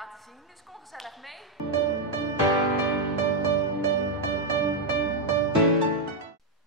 laten zien. Dus kom gezellig mee.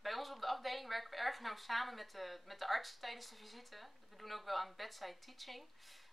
Bij ons op de afdeling werken we erg nauw samen met de, met de artsen tijdens de visite. We doen ook wel aan bedside teaching.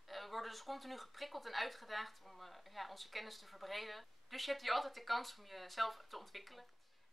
Eh, we worden dus continu geprikkeld en uitgedaagd om eh, ja, onze kennis te verbreden. Dus je hebt hier altijd de kans om jezelf te ontwikkelen.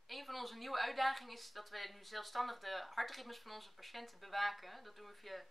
Een van onze nieuwe uitdagingen is dat we nu zelfstandig de hartritmes van onze patiënten bewaken. Dat doen we via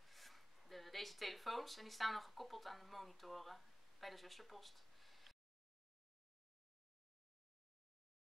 de, deze telefoons en die staan dan gekoppeld aan de monitoren bij de zusterpost.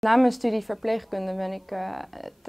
Na mijn studie verpleegkunde ben ik uh,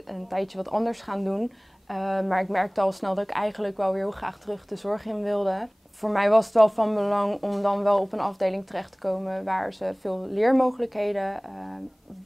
een tijdje wat anders gaan doen. Uh, maar ik merkte al snel dat ik eigenlijk wel weer heel graag terug de zorg in wilde. Voor mij was het wel van belang om dan wel op een afdeling terecht te komen waar ze veel leermogelijkheden uh,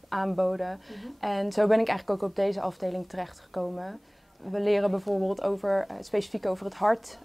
aanboden. Mm -hmm. En zo ben ik eigenlijk ook op deze afdeling terechtgekomen. We leren bijvoorbeeld over, specifiek over het hart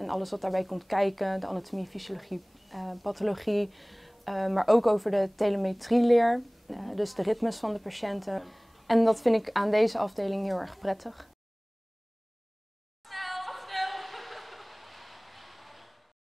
en alles wat daarbij komt kijken, de anatomie, fysiologie, pathologie. maar ook over de telemetrieleer. Uh, dus de ritmes van de patiënten. En dat vind ik aan deze afdeling heel erg prettig.